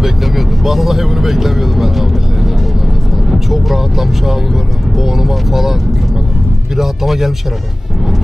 Bunu beklemiyordum. Vallahi bunu beklemiyordum ben abi. Çok rahatlamış abi böyle. Boğuluma falan. Mükemmel. Bir rahatlama gelmiş araba.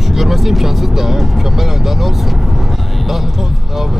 Şu görmesi imkansız da ha. Mükemmel yani. Daha ne olsun? Daha ne olsun abi?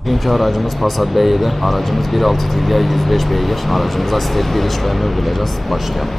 Bugünkü aracımız Passat B7. Aracımız 1.6 TDI 105 beygir. Aracımıza stel bir işlerini uygulayacağız. Başlayalım.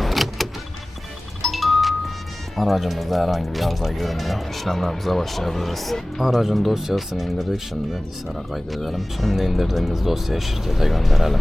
Aracımızda herhangi bir arıza görünmüyor. İşlemlerimize başlayabiliriz. Aracın dosyasını indirdik şimdi. Bilgisayara kaydedelim. Şimdi indirdiğimiz dosyayı şirkete gönderelim.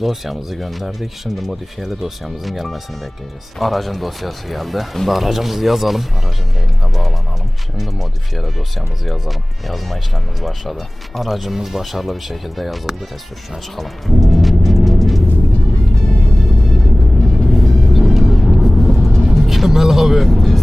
Dosyamızı gönderdik. Şimdi modifiyeli dosyamızın gelmesini bekleyeceğiz. Aracın dosyası geldi. Şimdi aracımızı yazalım. Aracın rengine bağlanalım. Şimdi modifiyeli dosyamızı yazalım. Yazma işlemimiz başladı. Aracımız başarılı bir şekilde yazıldı. Test sürüşüne çıkalım. Mükemmel abi.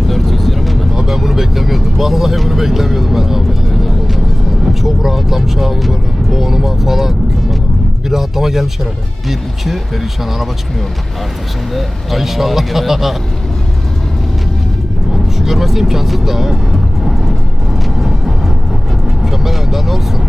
420 mi? Abi ben bunu beklemiyordum. Vallahi bunu beklemiyordum ben abi. Çok rahatlamış abi böyle. Boğuluma falan. Mükemmel abi. Bir rahatlama gelmiş araba. Bir, iki. Perişan araba çıkmıyor orada. Artık şimdi Ay inşallah. Şu görmesi imkansız da. Mükemmel. Daha ne olsun?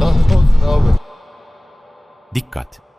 Daha ne olsun abi? Dikkat!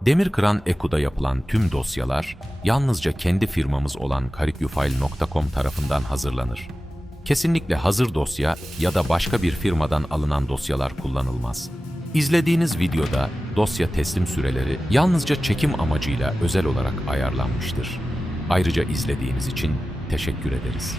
Demirkıran Eku'da yapılan tüm dosyalar yalnızca kendi firmamız olan karikyufile.com tarafından hazırlanır. Kesinlikle hazır dosya ya da başka bir firmadan alınan dosyalar kullanılmaz. İzlediğiniz videoda dosya teslim süreleri yalnızca çekim amacıyla özel olarak ayarlanmıştır. Ayrıca izlediğiniz için teşekkür ederiz.